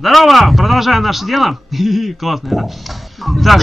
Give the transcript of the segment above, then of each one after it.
Здорово! Продолжаем наше дело. Классно это. Так.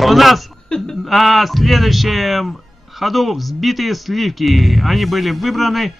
У нас на следующем ходу взбитые сливки. Они были выбраны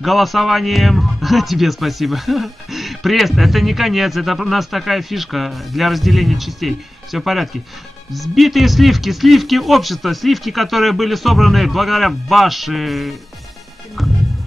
голосованием. Тебе спасибо. Прест, это не конец, это у нас такая фишка для разделения частей. Все в порядке. Взбитые сливки, сливки общества, сливки, которые были собраны благодаря вашей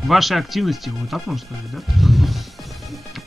вашей активности, вот так можно сказать, да?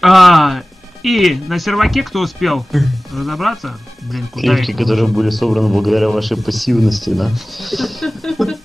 А, и на серваке, кто успел разобраться, блин, куда Сливки, которые были собраны благодаря вашей пассивности, да?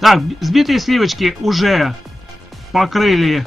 Так, сбитые сливочки уже покрыли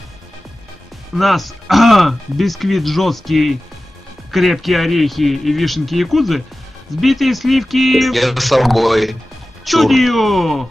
нас бисквит жесткий, крепкие орехи и вишенки якудзы. Сбитые сливки... Я с собой. Чудью!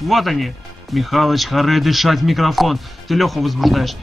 Вот они. Михалыч, харе дышать в микрофон. Ты Леху возбуждаешь.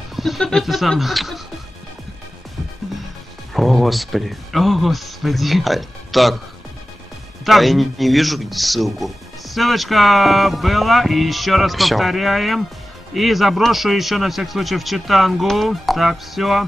Это сам... О, господи. О, господи. А, так, Так, а я не, не вижу где ссылку. ссылочка была. И еще раз Всё. повторяем. И заброшу еще на всякий случай в читангу. Так, все.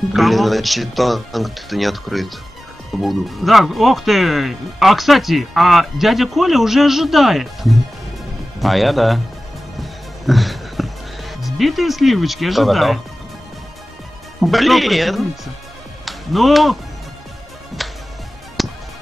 Блин, значит, танк-то не открыт. Буду. Да, ох ты. А, кстати, а дядя Коля уже ожидает. А я да. Сбитые сливочки? Кто Блин? Ну,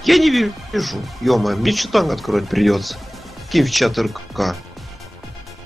я не вижу. Ё-моё, мне что танк открыть придется. Кинь в чат РКК.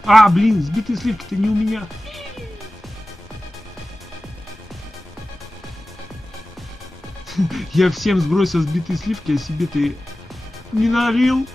а, блин, сбитые сливки-то не у меня. Я всем сбросил сбитые сливки, а себе ты не налил.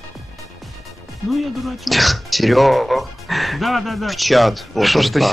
Ну, я дурачок. Серега, Да, да, да. в чат. Вот Шо ж ты...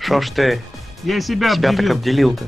Шо ж ты Я себя себя так обделил. обделил-то?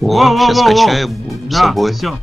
О, сейчас Во-во-во-во. скачаю буду с Да, собой. все.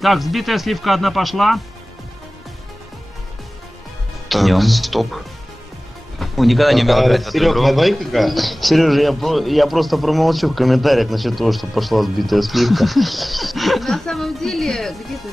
Так, сбитая сливка одна пошла. Так, стоп. Ну, никогда не умел играть в эту Серег, игру. на двоих игра? Сережа, я, про- я просто промолчу в комментариях насчет того, что пошла сбитая сливка. На самом деле, где ты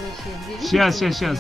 вообще? Щас, щас. это?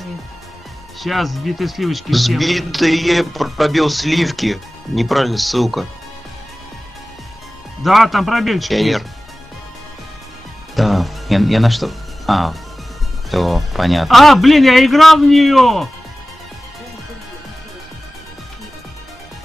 Сейчас сбитые сливочки. Сбитые пробел сливки. Неправильная ссылка. Да, там пробельчик Пионер. Да. Я, я на что? А, то понятно. А, блин, я играл в нее!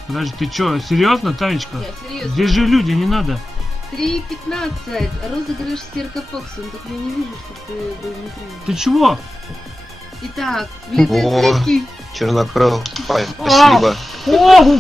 Подожди, ты чё, серьезно, Танечка? Я серьезно. Здесь же люди, не надо. 3.15. Розыгрыш Стерка Фокса. Ну так я не вижу, что ты был не принят. Ты чего? Итак, сливки. Чернокрыл. Ай, А. спасибо. О!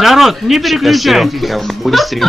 Народ, не переключайтесь. Серег, я быстренько.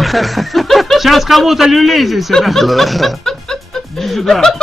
Сейчас кому-то люлей здесь. Иди сюда.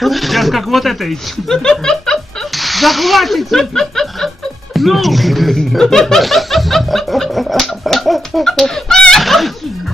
Сейчас как вот это. Захватите! Ну!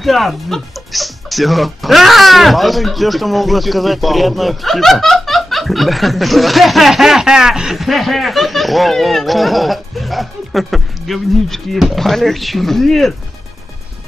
Да, блин. Все. А! Все, что могу сказать, приятного аппетита. Говнючки. Полегче. Нет!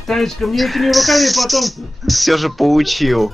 Танечка, мне этими руками потом... Все же получил.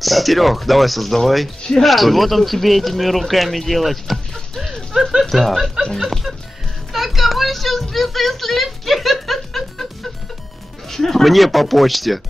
Серег, давай создавай. Щас. Чего там тебе этими руками делать? Так. Так кому еще сбитые сливки? Мне по почте.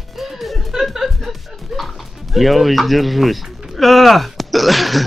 Я воздержусь. А!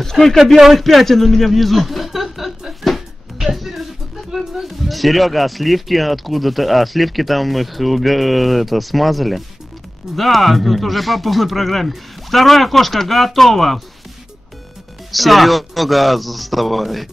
Сколько белых пятен у меня внизу. Серега, а сливки откуда-то? А, сливки там их убе- это, смазали? Да, тут уже по полной программе. Второе окошко готово. Серега, заставай.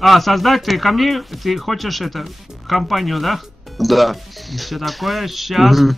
А, создать ты ко мне, ты хочешь это, компанию, да? Да. И все такое, сейчас. Мгм.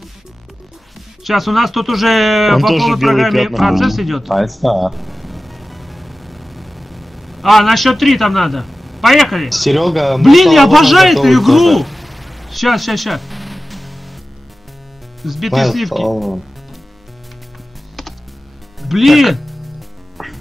Сейчас у нас тут уже Там по полной программе пятна процесс идет. А, А, на счет три там надо. Поехали. Серега, Блин, я обожаю эту игру. тоже. Сейчас, сейчас, сейчас. Сбитые сливки. Блин!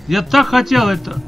Я так хотел это.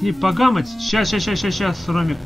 Не погамать. Сейчас, сейчас, сейчас, сейчас, сейчас, Ромик.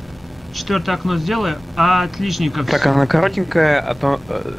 Четвертое окно сделаю. Отличненько. Так, она коротенькая, а то... э,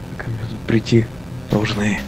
прийти? нужны.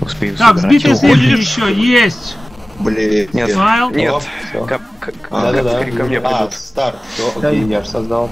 Успею Так, сливки уходишь? еще есть. Блин. Нет. Смайл. Нет. А, капли ко мне А, старт. Всё, окей, я же создал.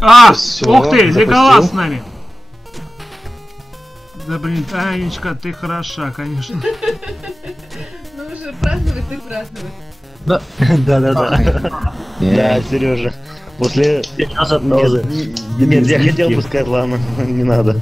А, ух ты, запустил. Леголас с нами. Да блин, Танечка, ты хороша, конечно. Ну уже праздновать, так праздновать. Да-да-да. Да, Сережа. После... Нет, нет, я хотел бы сказать, ладно, не надо.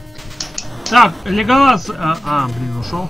Так, Леголас... А, а, блин, ушел.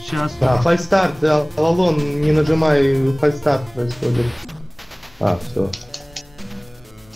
Сейчас. Да, фальстарт, Лалон, не нажимай, фальстарт происходит. А, все.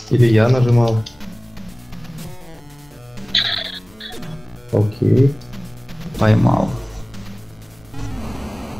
Или я нажимал. Окей. Поймал.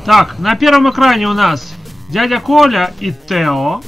Так, на первом экране у нас дядя Коля и Тео.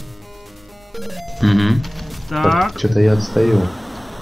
Мгм. Так, Что-то я отстаю.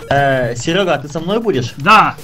Э, Серега, а ты со мной будешь? да.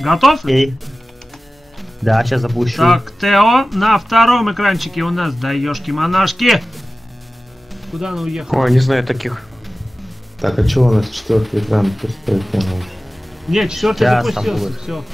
Готов? Эй. Да, сейчас запущу. Так, Тео, на втором экранчике у нас даешки монашки. Куда она уехала? Ой, не знаю таких. Так, а что у нас четвертый экран? Пустой экран. Нет, четвертый Сейчас запустился. Все,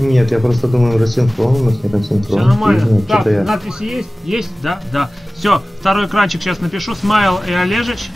Нет, я просто думаю, рассинхрон у нас не рассинхрон. все нормально. Нет, Так, я... надписи есть? Есть? Да, да. Все, второй экранчик сейчас напишу. Смайл и Олежич.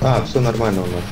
А, все нормально у нас.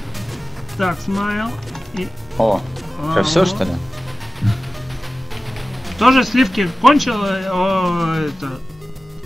Так, Смайл и... О, а, все что ли? Тоже сливки кончил? э, о, это...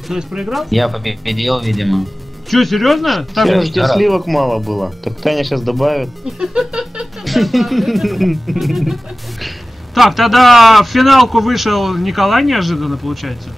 То есть проиграл? Я победил, видимо. Че, серьезно? Так, Сереж, тебе сливок мало было. Так Таня сейчас добавит. так, тогда в финалку вышел Николай неожиданно, получается.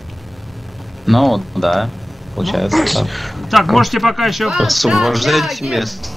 Ну, да, получается так. Так, можете пока еще... А, Освобождайте да, я- место.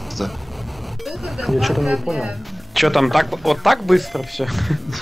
Я что-то не понял. Че там так вот так быстро все?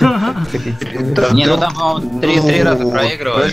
Не, ну там, по-моему, три, три раза проигрываешь.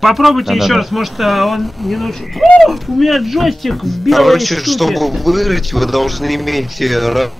Попробуйте еще Да-да-да. раз, может а, он не научил. О, у меня джойстик в белой Короче, штуке. чтобы выиграть, вы должны иметь э, ра-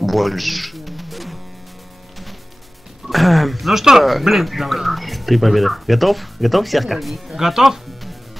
больше. Ну что, блин, давай. Три победы. Готов? Готов, Серка? Готов?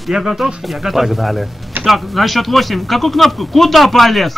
Я готов? Я готов. Погнали. Так, на счет 8. Какую кнопку? Куда полез?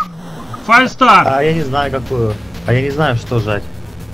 Файлстар. А я не знаю какую. А я не знаю, что жать.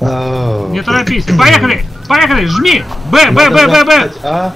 Не торопись. Поехали! Поехали! Жми! Б, Б, Б, Б, Б! А.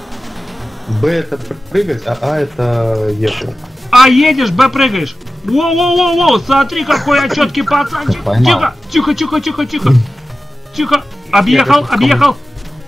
Б это прыгать, а А это ехать. А едешь, Б прыгаешь. Воу-воу-воу-воу, смотри, какой я четкий пацанчик. Поймал. Тихо, тихо, тихо, тихо, тихо. Тихо. Объехал, объехал.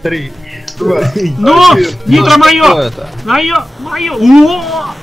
Три. Ну, нитро мое. Мое, мое. О!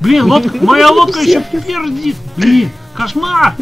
Блин, лодка, моя лодка еще пердит. Блин, кошмар.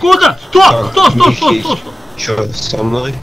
Куда? Стоп, стоп, стоп, стоп, стоп, стоп. Чё, со мной?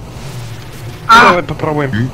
А, Давай попробуем.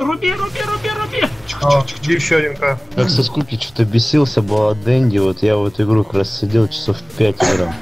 руби, руби, руби, руби. Чик, чик, чик, чик. Как со скуки что-то бесился, была Дэнди, вот я в эту игру как раз сидел часов 5 играл.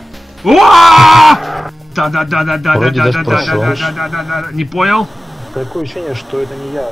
О! Да, да, да, да, да, да, да, да, да, да, да, да, да, да. Не понял? Такое ощущение, что это не я.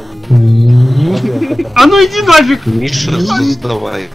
А ну иди нафиг. Миша, создавай.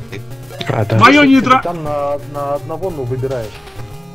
А. Мое нитро. Там на, на одного, ну, выбираешь.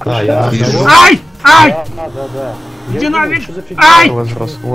А, я Вижу. Ай! Ай! Да, да, да, фигня? Ай!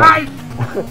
Ай!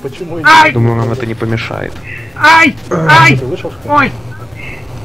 Почему Ай! Думаю, нам это не помешает. Ай! Ай! Ой!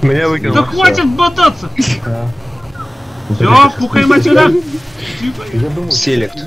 Меня выкинул. Да хватит бодаться! Да. Все, пукаем отсюда! Селект.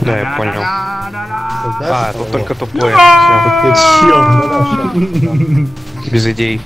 Да, я понял. А, тут только тупое. Без идей.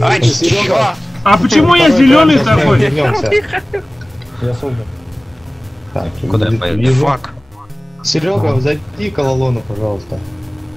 А, чё? А почему я зеленый такой? Я создан. Так, Куда я поеду? Фак. Серега, зайди к Лалону, пожалуйста.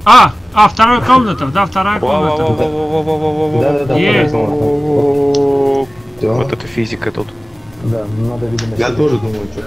А, а, вторая комната, да, вторая комната. Вот это физика тут. Да, надо, видимо, Я тоже думаю, что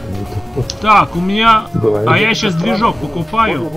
Так, у меня... А я сейчас движок покупаю.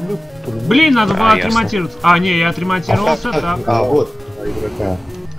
Блин, надо было отремонтироваться. А, не, я отремонтировался, так. А, вот.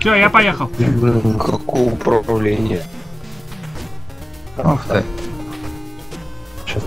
Все, я поехал. Блин, какое управление. Ух ты.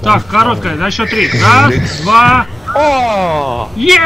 Так, короткая, на счет три. Раз, два... О! Е!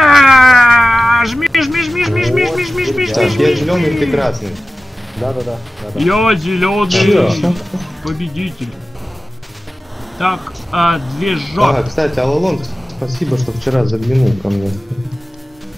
Жми, жми, жми, жми, жми, жми, жми, жми, Так, жми, я жми, зеленый, ты жми. красный. Да-да-да. да-да. Я зеленый победитель. Так, а, А, движок. кстати, Алалон, спасибо, что вчера заглянул ко мне.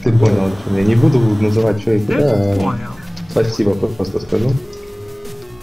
Ты понял, о чем я не буду называть, что и Ты куда. а понял. Спасибо, просто скажу.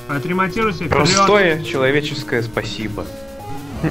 Отремонтируйся, вперед. Простое человеческое спасибо.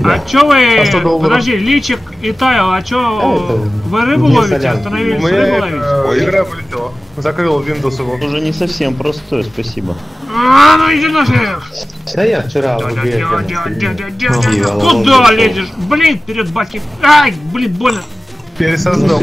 А чё вы... А 100 долларов? Подожди, Личик и Тайл, а чё... А, это Вы рыбу не ловите? Остановились Мы, рыбу ловить? э, игра вылетела. Закрыл Windows его. Уже не совсем простое, спасибо. А, ну иди нафиг! Да я вчера Куда лезешь? Блин, вперед, батьки. Ай, блин, больно. Пересоздал.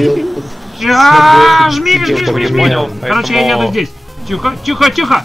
А, жми, жми, жми, жми, Короче, я еду здесь. Тихо, тихо, тихо.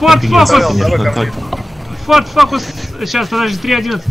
Павел, фокус. Форд фокус. Сейчас, подожди, 3.11.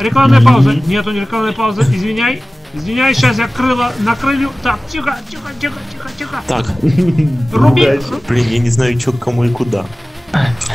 Рекламная пауза. Нету рекламной паузы. Извиняй. Извиняй, сейчас я крыло накрылю. Так, тихо, тихо, тихо, тихо, тихо. Так, Руби. блин, я не знаю, что кому и куда.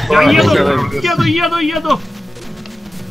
Я еду, еду, еду, еду.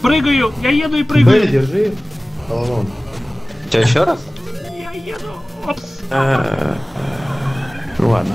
Прыгаю, я еду и прыгаю. держи. Что, еще раз? Я еду. Опс. Ну ладно.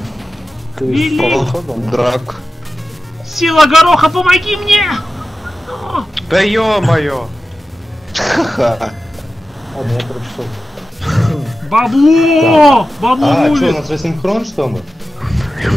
Вили. Драк. Сила гороха, помоги мне. Да ё-моё! Ха-ха. Ладно, я прочитал. Бабло! Бабло А, что, у нас асинхрон, что мы?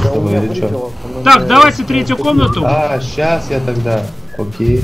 Да, у меня или чё? вылетело, по-моему, Так, давайте третью комнату. А, сейчас я тогда. Окей.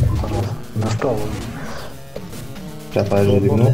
Настал. Сейчас, подожди, ревну.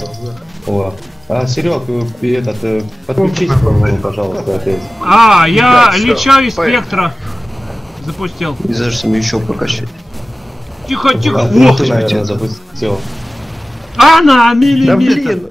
О. А, Серег, э, этот, э, подключись, по-моему, пожалуйста, опять. А, я Да, леча из спектра. Запустил. Не знаешь, что мне еще прокачать. Тихо, тихо. А, Ох, ну, ты, наверное, запустил. а на Да миллиметр. блин!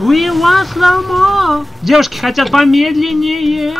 We want slow mo. Девушки хотят помедленнее.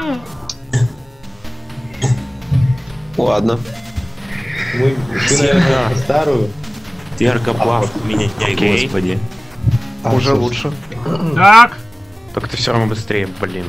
Ладно. Мы, ты, наверное, старую. Ярко бах, меня, Окей. господи. А, Уже всё, лучше. Так. Только ты все равно быстрее, блин.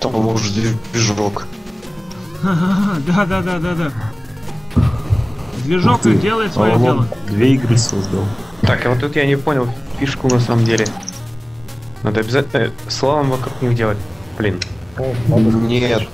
Там уже движок. Да, да, да, да, да. Движок Ты, делает свое Алло, дело. Две игры создал. Так, а вот тут я не понял фишку на самом деле. Надо обязательно э, слалом вокруг них делать. Блин. Нет.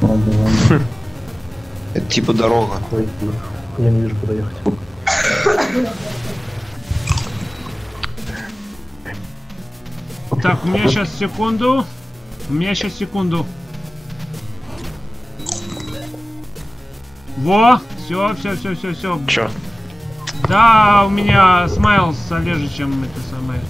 Это типа дорога. Я не вижу, куда ехать. Так, у меня сейчас секунду. У меня сейчас секунду. Во, все, все, все, все, все. Чё? Да, у меня Смайл с Олежичем это самое.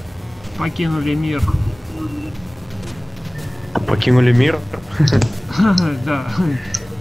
Покинули мир. Покинули мир? Да.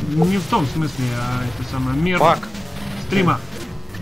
Не в том смысле, а это самое мир Фак. стрима.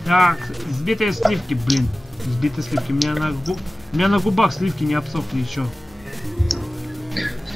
Так, сбитые сливки, блин. Сбитые сливки. У меня на губ... У меня на губах сливки не обсохли еще.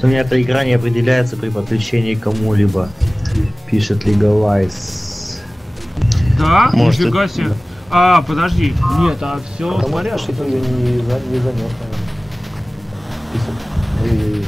У меня эта игра не определяется при подключении к кому-либо. Пишет Legalize. Да? Может, Нифига это- себе. А, подожди. Нет, а все Потому порядке. что я не, за, не занес, наверное.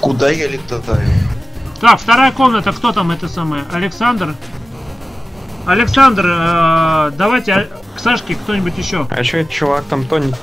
Куда я летаю? Так, вторая комната, кто там это самое? Александр? Александр, э, давайте а, к Сашке кто-нибудь еще. А чё этот чувак там тонет?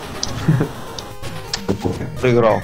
Проиграл.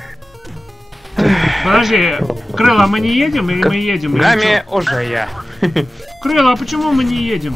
Подожди, Крыло, мы не едем или мы едем? Нами уже я. Крыло, а почему мы не едем?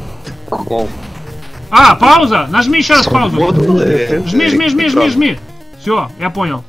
А, пауза! Нажми еще раз паузу. Э, Жми, жми, жми, жми, жми. Все, я понял.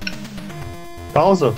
Паузу?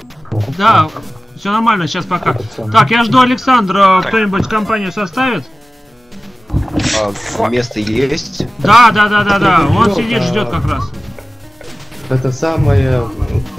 Да, все нормально, сейчас пока. Так, я жду Александра. Кто-нибудь компанию составит? А, место есть? Да, да, да, да, да. Он сидит, ждет как раз. Это самое...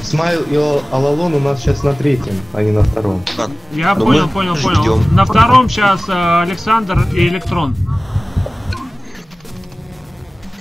Смайл и Ал- Алалон у нас сейчас на третьем, а не на втором. Я Ну, понял, понял, ждём. понял. На втором сейчас Александр и Электрон.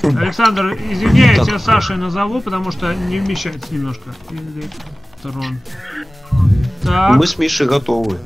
Александр, извини, я тебя Сашей назову, потому что не вмещается немножко. Электрон. Так, Мы с Мишей готовы.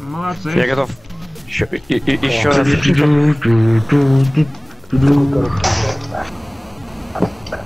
Молодцы. Я готов. Еще, и, и- еще раз.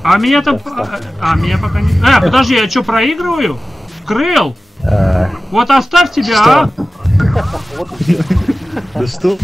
А меня там... А, а, меня пока не... А, подожди, я что, проигрываю? Крыл? Вот оставь тебя, а! Да что?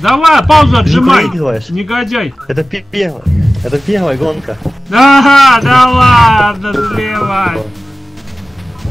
Давай, паузу отжимай! Негодяй! Это пе- первая. Это первая гонка. Ага, да ладно, слева!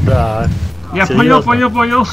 Да. Я понял, понял, понял.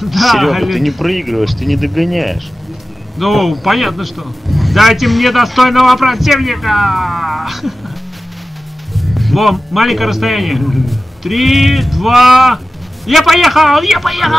Да, Серега, ты не проигрываешь, ты не догоняешь. Ну, понятно что. Дайте мне достойного противника! Во, маленькое расстояние. Три, два... Я поехал! Я поехал!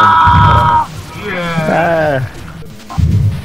Yeah.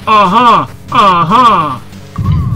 Ага, ага.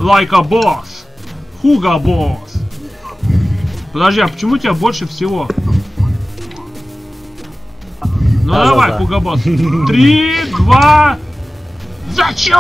Like a boss. Хуга босс. Подожди, а почему у тебя больше всего? Ну Да, давай, да, босс. Три, два... Зачем?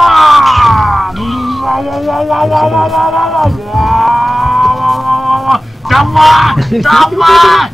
Давай! Давай!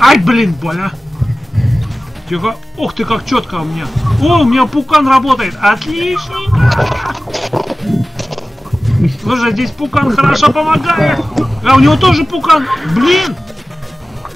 Ай, блин, больно. Тихо. Ух ты, как четко у меня. О, у меня пукан работает. Отличненько. Слушай, здесь пукан хорошо помогает. А у него тоже пукан. Блин.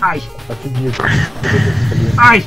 Ай. Офигеть. Ай.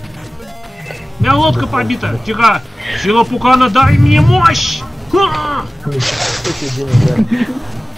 У меня лодка побита. Тихо. Сила пукана, дай мне мощь.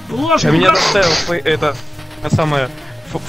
Ложь А меня доставил это самое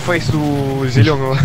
фейсу зеленого.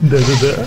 Да-да-да.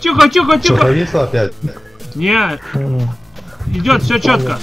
Тихо, тихо, Что, тихо. провисло опять? Не. Идет все четко.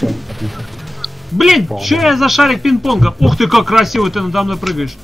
Блин, что я за шарик пинг-понга? Ух ты, как красиво ты надо мной прыгаешь.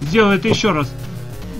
Сделай это еще раз.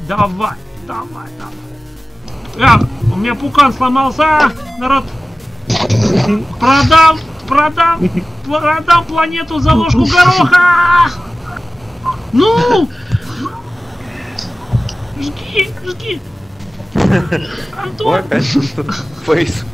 Давай, давай, давай. Эх, у меня пукан сломался, народ. Продам, продам, продам планету за ложку гороха. Ну! Жги, жги. Антон, опять этот фейс.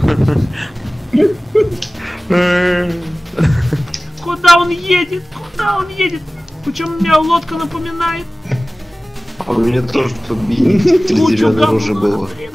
куда он едет? Куда он едет? Почему меня лодка напоминает? А у меня тоже тут рожи было. блин.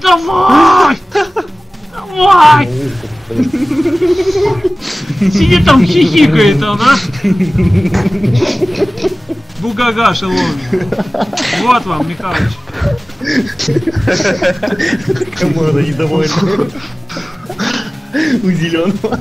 Давай! Давай! Сидит там хихикает он, а? Бугагаши ловит. Вот вам, Михалыч. Кому она недовольна? У зеленого.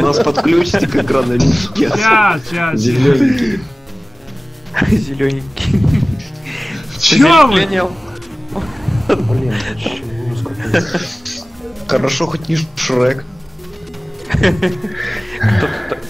У нас подключите к экранолитике. Сейчас, сейчас. Зелененький. Зелененький. Чё вы? Блин. Хорошо, хоть не Шрек.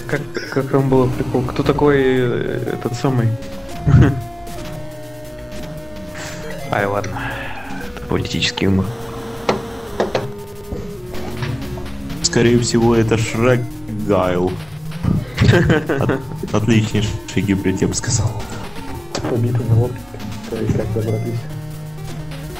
Как, как там было прикол? Кто такой э, этот самый? Ай, ладно. Это политический юмор. Скорее всего, это Шрек Гайл. От- Отличнейший гибрид, я бы сказал. Побитый на лодке. То есть как добрались.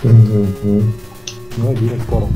Ну, один спором.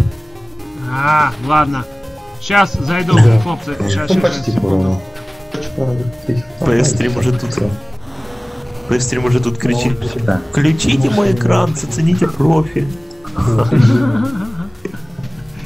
А, ладно. Сейчас зайду, Да. хлопцы. Сейчас, Ну, сейчас. почти поровну. PS3 может тут... PS3 может тут кричит. Включите мой экран, зацените профи.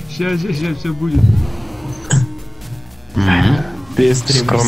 Сейчас, сейчас, сейчас все будет. PS3 Скром...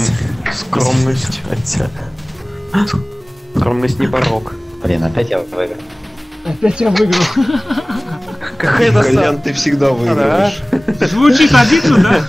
Скромность. Хотя... Скромность не порог. Блин, опять я выиграл. Опять я выиграл. Какая-то Колян, ты всегда выиграешь. Звучит обидно, да?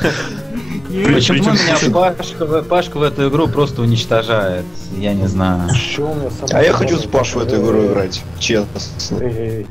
Почему меня Пашка, в- Пашка в эту игру просто уничтожает? Я не знаю. А я хочу с? Пашей в эту игру играть. Честно.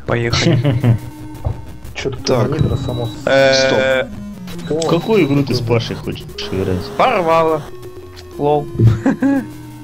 Поехали. Тут Так. нитро само с- Э, О, В какую игру ты с Пашей хочешь играть? Порвало. Лол.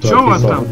Чё у вас там?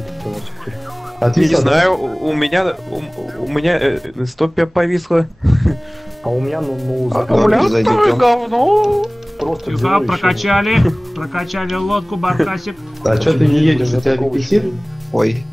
А Я не знаю, у меня у, у меня э, стопия повисла. А у меня, ну, ну, А, а, зайдете. говно. просто и прокачали. Прокачали лодку, баркасик. А что ты не едешь? У тебя висит? Ой.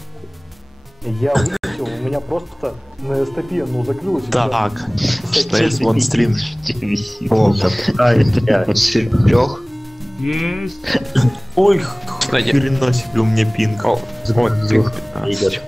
Я меня просто на стопе, ну, закрылось. и Так, PS One Stream. О. Есть. Ой, хрена себе у меня пинг. О, вот, пинг 15.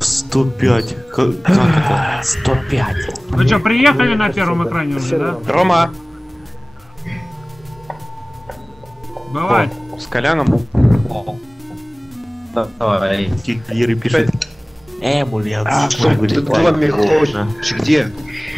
105. Как, это? 105. Вы что, приехали на первом экране уже, да? Рома, Бывает. с Коляном. Давай. Киллеры пишет. Эмулят. А, стоп, ты два Михалыч, где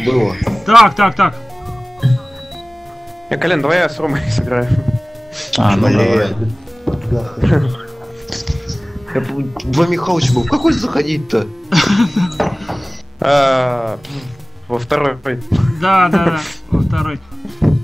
было? Так, так, так. Я, Колян, давай я с Ромой сыграю. А, ну давай. Два Михалыча был. Какой заходить-то? А, Во второй. Да, да, да. Во второй.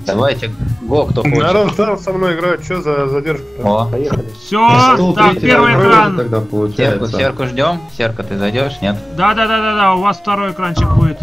Давайте, го, кто хочет. Народ сам со мной играет, что за задержка? О, Поехали. Все, так, первый экран. Тогда Серку, получается. Серку ждем. Серка, ты зайдешь? Нет? Да, да, да, да, да, у вас второй экранчик будет.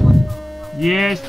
Есть.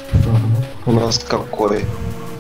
У нас какой?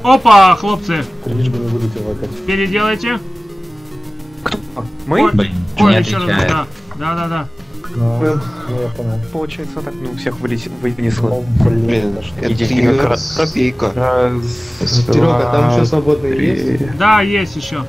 Опа, хлопцы, Лишь бы не вылетел опять. переделайте. Мы? Ой, Блин, Ой, еще раз, да. Да, да, да. Ну, ну, я понял. Получается так, ну, всех вылез- вынесло. Ну, блин, это Иди как раз. копейка. Серега, там еще свободные есть? Да, есть еще.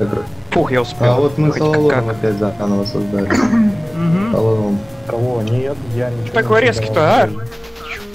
Фух, я успел. А вот мы с как. опять заново создали. Алалон. Кого? Нет, я ничего Такой резкий-то, а?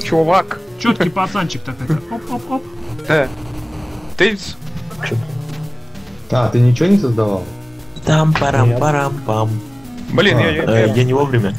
Чувак. Четкий пацанчик так это. Оп, оп, оп. Э. Ты... А, ты ничего не создавал? Там парам парам пам. Блин, я... я- Э, я- Я не вовремя.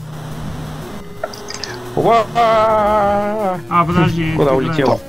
А, подожди. Куда улетел?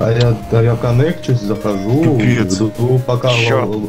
А я, а я коннекчусь, захожу, Пипец. жду, пока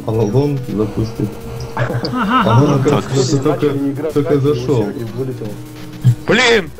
Алалон запустит. правильно. А оказывается, только, только и зашел. Блин!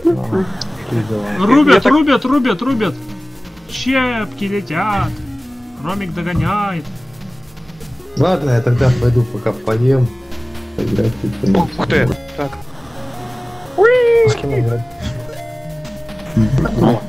Рубят, рубят, рубят, рубят. Щепки летят. Ромик догоняет. Ладно, я тогда пойду пока поем. Ух ты! Так. С кем играть?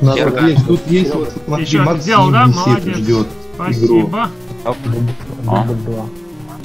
Надо Серега. есть, тут есть вот смотри, Максим сделал, да? Молодец. ждет. Спасибо. А? Дубль два.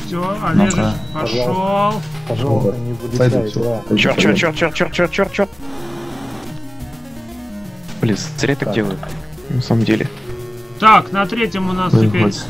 Все, Олежек Ну-ка. пошел. Пожалуйста, не вылетай, да. Черт, черт, черт, черт, черт, черт, черт, черт. Блин, зря так Так. делают. На самом деле. Так, на третьем у нас Ну и теперь хватит.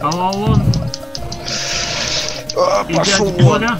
Алалон А, пошел дядя вон. Коля.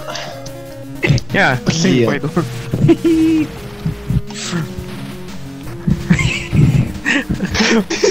Я Блин. пойду.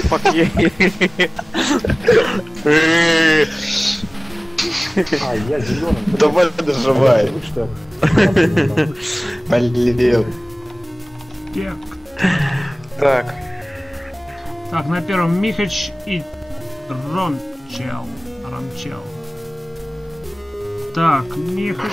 Fuck А, я зеленый. Давай доживай. Блин. Пек. Так. Так, на первом Михач и Рончел. Рончел. Так, Михач.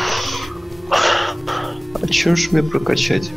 А чё ж мне прокачать?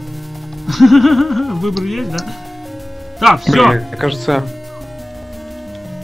Выбор есть, да? Так, все, Блин, мне кажется,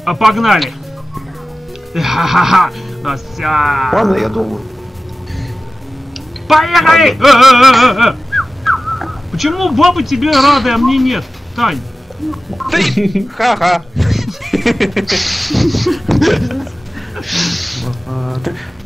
а погнали. Ха-ха-ха. Всё. Ладно, я думаю. Поехали! Э-э-э-э-э. Почему бабы тебе рады, а мне нет? Тань. ты, ха-ха.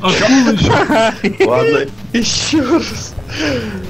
Ладно, еще раз.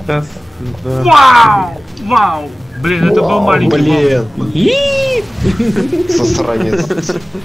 Раз, два. Вау! Вау! Блин, это был маленький. Блин. Сосранец.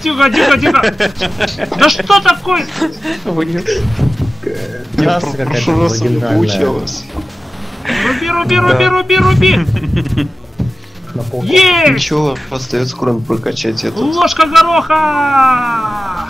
Тихо, тихо, тихо. Да что такое? Я в прошлый раз получилось. Руби, руби, руби, руби, руби. Ничего остается, кроме прокачать эту. Ложка гороха!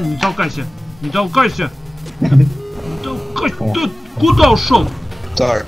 Не толкайся. Не толкайся. Не толкайся. Ты куда ушел? Так,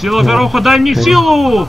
Сила гороха, дай мне силу!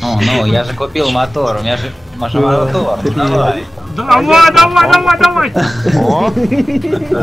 Ну, ну, я же купил мотор, у меня же Маша мотор. Давай. Давай, давай, давай,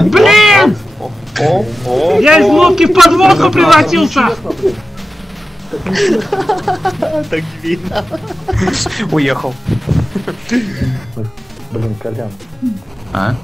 Блин! Я из лодки в подводку превратился! Уехал. Блин, Колян. А?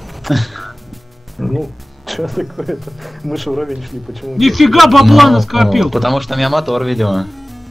Ну, что такое-то? Мы же уровень шли, почему? Нифига бабла Ну, наскопил! ну, Потому что у меня мотор, видимо.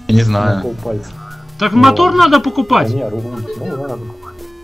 Я не На знаю. Так мотор надо покупать. не, руль. Ну ладно.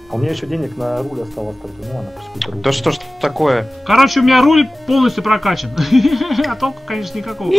А у меня еще денег на руль осталось только. Ну ладно, пусть руль. Да что ж такое? Короче, у меня руль полностью прокачан. А толку, конечно, никакого.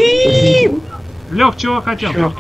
Лех, чего хотел? Чё?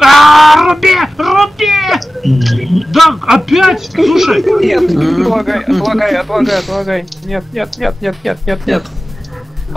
А, руби! Руби! Да, опять? Слушай, Нет, отлагай, отлагай, отлагай, отлагай. Нет, нет, нет, нет, нет, нет, нет.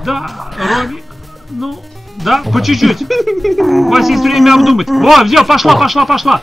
да, Ромик, ну, да, по чуть-чуть. У вас есть время обдумать. О, все, пошла, пошла, пошла.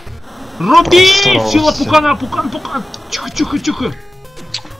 Руби! Сила пукана, пукан, пукан. Тихо, тихо, тихо.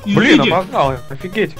Блин, обогнал, офигеть.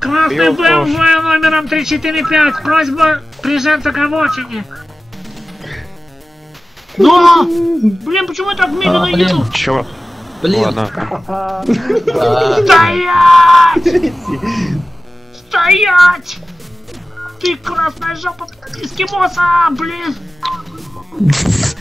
Красный. БМВ номером 345. Просьба прижаться к обочине. Но! Блин, почему я так медленно А, еду? Чё? Блин. Ладно. А, Стоять! Стоять! ты, красная жопа эскимоса, блин!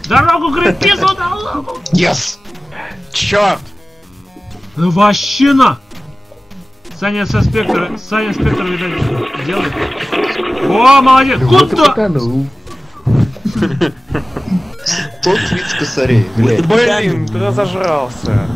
Дорогу Гринпису дорогу! Yes! Черт! Ну, Ващина! Саня со спектра, Саня спектр, видать, делает. О, молодец! Куда? Тот вид с косарей. блядь. Блин, ты разожрался.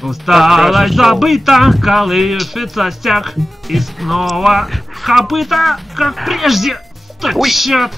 Усталость забыта, колышется стяг, и снова копыта, как прежде, стучат.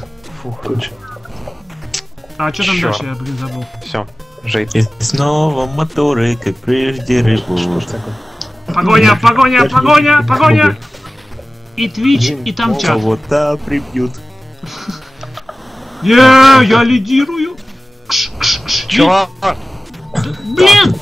А что там дальше, я, блин, забыл. Все, жить. И снова моторы, как прежде ревут. Погоня, погоня, погоня, погоня! И Твич, и там чат. Кого-то прибьют. Е, я лидирую. Кш, кш, кш. Черт! Блин!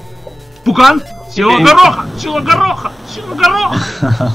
Пукан! Сила гороха! Сила гороха! Сила гороха!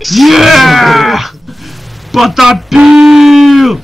Е! Потопил!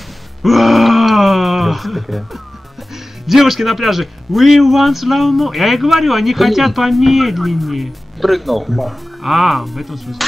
Девушки на пляже. We want slow mo. Я и говорю, они хотят помедленнее. Прыгнул. А, в этом смысле.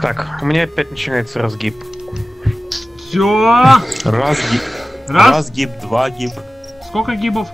Так, у меня опять начинается разгиб. Все. Раз гиб, Раз. раз гиб, два гиб. Сколько гибов?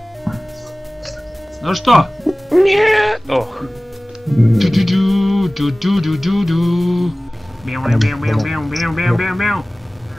Ну что? Нет! Ох.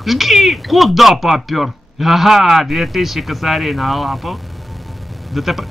Жги! Куда попер? Ага, 2000 косарей на лапу. ДТП.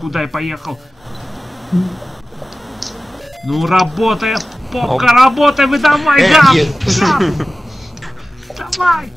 Куда я поехал? Ну работай, попка, работай, вы давай! Давай!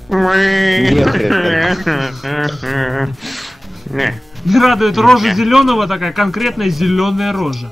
Радует рожа зеленого такая конкретная зеленая рожа.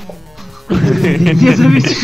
Не зависит.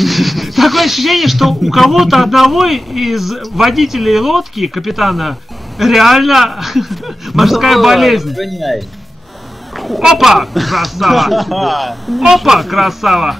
Такое ощущение, что у кого-то одного из водителей лодки, капитана, реально морская болезнь. Гоняй. Опа, красава! Опа, красава!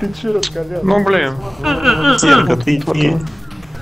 Ты че, Колян? Ну блин. Терка, ты не...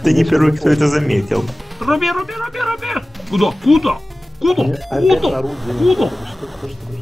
Ты не первый, кто это заметил. Руби, руби, руби, руби! Куда? Куда? Куда? Куда? Куда?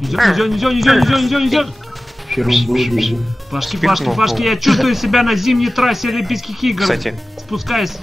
Нельзя, нельзя, нельзя, нельзя, нельзя, нельзя. Пашки, Пашки, Пашки, я чувствую себя на зимней трассе Олимпийских игр. Кстати, Спускаясь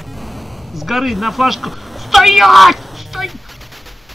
с горы на флажку. Стоять! Стоять!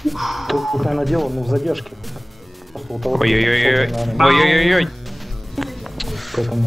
я наделал, ну, в задержке. Ой-ой-ой. Ой-ой-ой.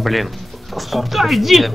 Блин. старт. Да, иди!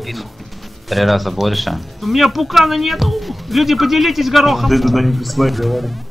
Три раза больше. У меня пукана нету! Люди, поделитесь горохом! Ты туда не прислать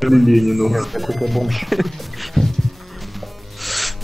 Ленину. Какой-то бомж.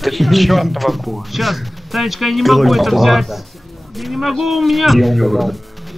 Ты чёртова. Сейчас, Танечка, я не могу это взять. Я не могу, у меня...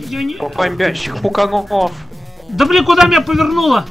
Я не... Бомбящих пуканов. Да блин, куда меня повернуло?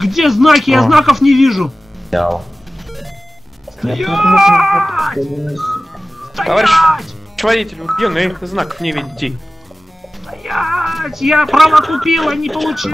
Где знаки? Я знаков не вижу. Стоять! Товарищ-! Водитель убьённый, знаков не видите. Стоять! Я право купил, а не получил.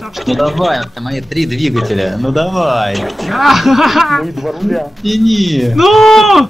Так что... Ну давай, это мои три двигателя. Ну давай. Мои два руля. Тяни. Ну!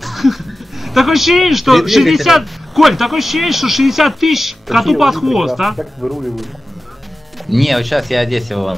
Такое ощущение, что Три двигателя. 60... Коль, такое ощущение, что 60 тысяч коту под хвост, а? Не, вот сейчас я здесь его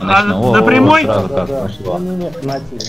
А, на прямой? Тебе.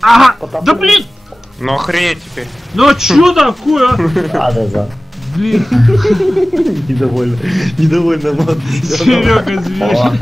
Ага! Да блин! Ну охренеть теперь. Ну чё такое? А, да, Блин, Недовольно. Недовольно, мод. Серега зверь. О,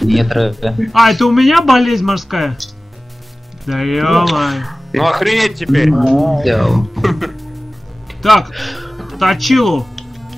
Нитро. А, это у меня болезнь морская? Да ё Ну охренеть теперь. Так, точилу.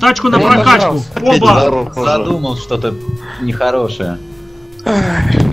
Тачку на прокачку. Оба. Задумал что-то нехорошее.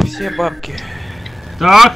Все бабки. Так.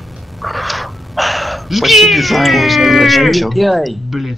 Блин.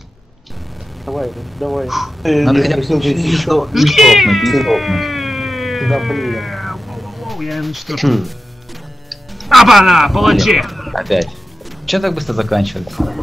Давай, давай. Надо хотя бы сдохнуть. Да блин. Я на четвертом. Опа-на, получи! Опять. Че так быстро заканчивается?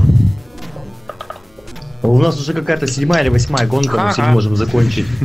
У нас уже какая-то седьмая или восьмая гонка, мы все не Ага. можем закончить.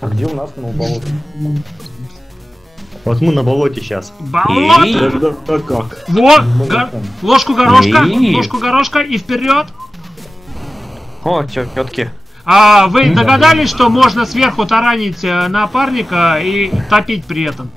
А где у нас на болото? Вот мы на болоте сейчас. Болото! Как? Вот, ложку горошка, ложку горошка и вперед. О, тетки. А вы догадались, что можно сверху таранить э, напарника и топить при этом?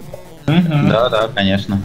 Да, да, конечно.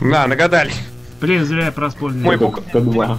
Да, нагадали. Блин, зря я проспорил. Мой, пук- П2.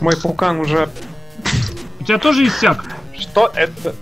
мой пукан уже... У тебя тоже иссяк? Что это?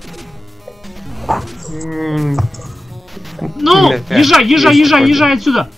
Ну, езжай, езжай, езжай, езжай отсюда.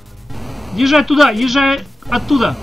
Езжай туда, езжай оттуда.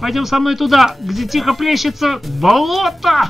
Пойдем со мной туда, где тихо плещется болото.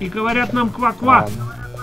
И говорят нам ква-ква.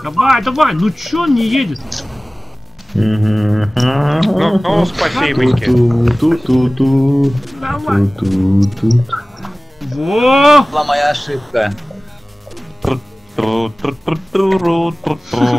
Давай, давай, ну чё он не едет? Ну, спасибоньки. Ту-ту-ту-ту. Давай. Ту-ту-ту. Во! Была моя ошибка.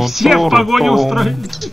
Все в погоню устроились.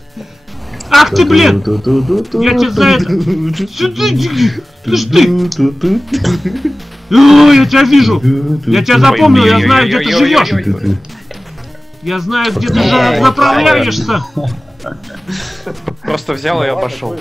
Ах ты, блин! Я тебя за это... Слышь ты! О, я тебя вижу! Я тебя запомнил, я знаю, где ты живешь! Я знаю, где ты направляешься! Просто взял и обошел.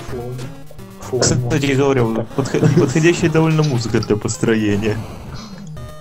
Кстати говоря, подход- подходящая довольно музыка для построения.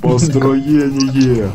Построение.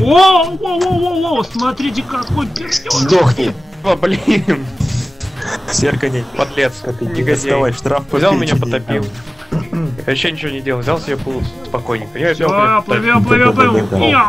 О, о, о, о, смотрите, какой пердеж! Сдохни. О, блин, Серкани, подлец, негодяй. давай штраф Взял меня, потопил. Я вообще ничего не делал, взял себе пул спокойненько. Я взял, А, блин, плывем, плывем, плывем!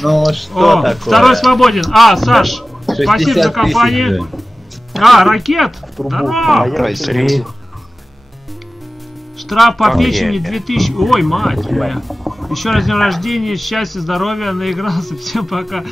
Ну что такое? второй свободен. А, Саш, спасибо 60 за компанию. А, ракет! Здорово! Штраф по А, печени нет. 2000. Ой, мать моя. Еще раз днем рождения, счастья, здоровья, наигрался. Всем пока.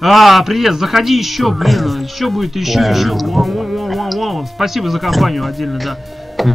А, привет, заходи еще, блин, еще будет, еще, еще. Вау, вау, вау, вау. Спасибо за компанию отдельно, да.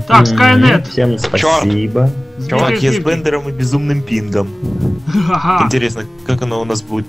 Так, Skynet. Всем спасибо. Сбитые Чувак, я с сливки. Бендером и безумным пингом. Интересно, как оно у нас будет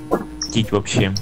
тить вообще?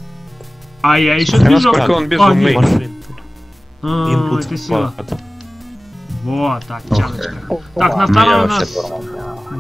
А я еще движок. насколько он безумный? Машин. А, это сила. Вот, так, тяночка. Так, на второй у нас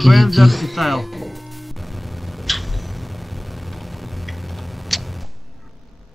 Бендер и Тайл.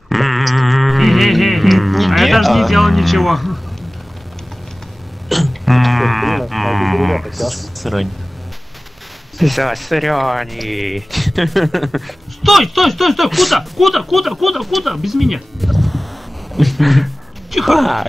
А я даже не делал ничего. Срань. Засрани. Стой, стой, стой, стой! Куда? Куда? Куда? Куда? Куда? Без меня. Тихо.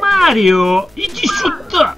Марио, иди сюда.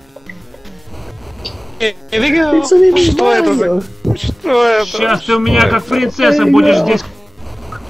Что это за... Что это? Сейчас ты у меня как принцесса будешь здесь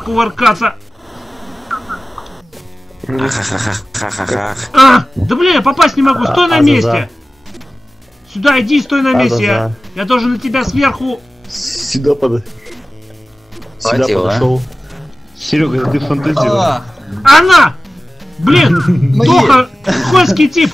кувыркаться. А, да блин, я попасть не могу, стой на А-за-за. месте. Сюда иди, стой на месте. Я, я должен на тебя сверху. Сюда под... Сюда а? подошел. Серега, ты фантазируешь. А, Она! Блин, Тоха, скользкий тип.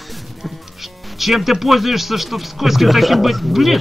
Чем ты пользуешься, чтобы скользким таким быть? Блин,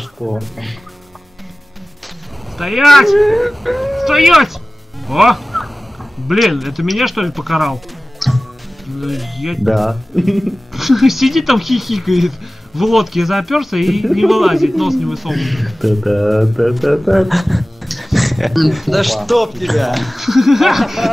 стоять! Стоять! О! Блин, это меня что ли покарал? Я... Да. Сидит там хихикает, в лодке заперся и не вылазит, нос не высовывает. Да чтоб тебя!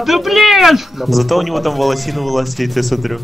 Да блин! Зато у него там волосина вылазит, я смотрю.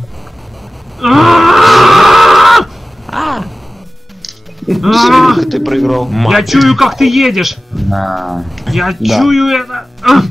А! А! Ты проиграл. Я чую, как ты едешь. Я чую это. Да,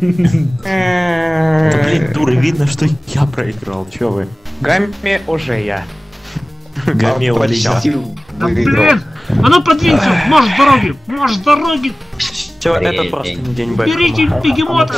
блин, дура, видно, что я проиграл. Чё вы? Гамме уже я. Гамел Почти Да выиграл. блин! А ну подвинься! Может с дороги! Может дороги! Все, это просто не день Б. Берите бегемота!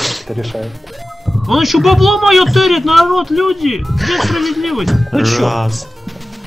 Он еще бабло мое тырит, народ, люди! Где справедливость? Ну чё,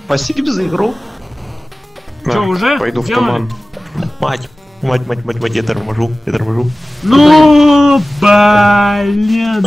спасибо за игру. Чё, уже? Пойду в туман. Мать. Мать, мать, мать, мать, я торможу, я торможу. Ну, блин!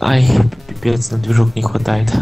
Ай, пипец, на движок не хватает.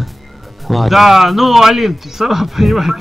Ладно. Да, ну, Алин, ты сама понимаешь.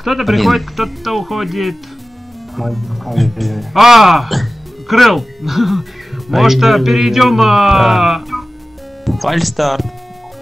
Кто-то приходит, кто-то уходит. А, Крыл. Может, перейдем... а, Фальстарт.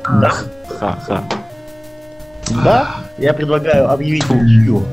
Да. Ха-ха. Да? Я предлагаю объявить ничью.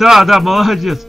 Да, да, молодец.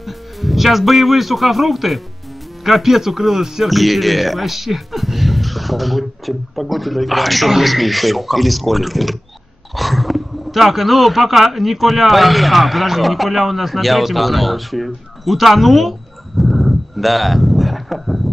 Сейчас боевые сухофрукты. Капец, укрылась серка Е. челюсть, вообще. Погодьте, погодьте доиграем. Что мы с Мишей? Или с Колей? Так, ну пока Николя... А, подожди, Николя у нас на Я третьем утонул. экране. Утонул? Да.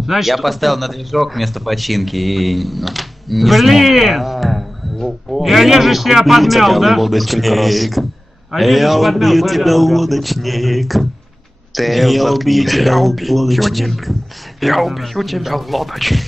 Значит, Я поставил на движок вместо починки и... ну, не Блин! А, во- во. И Олег же себя подмял, да? Лодочник. Же Я убью тебя, лодочник. Ты Я убью тебя, лодочник. Я убью тебя, лодочник.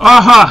Ага.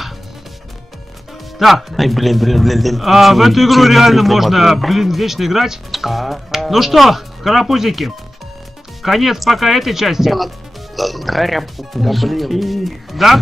Так, Ай, блин, блин, блин, блин. а, в эту игру чего реально можно, блин, вечно играть. А, Ну что, карапузики, конец пока этой части. Да блин. Да?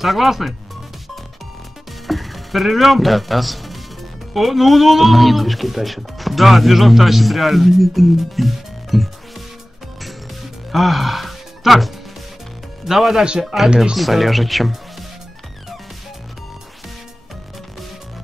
Согласны? Прервем? Да, раз. О, ну, ну, ну, Они ну. движки тащат. Да, движок тащит реально. Ах. Так, давай дальше. Отлично. Олежичем.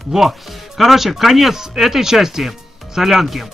Во. Короче, конец этой части солянки.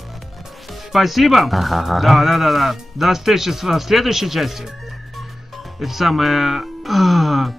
Спасибо. Да, да, да, да. До встречи в следующей части. Это самое...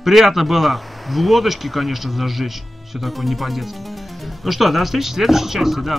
Приятно было в лодочке, конечно, зажечь. Все такое не по-детски. Ну что, до встречи в следующей части, да.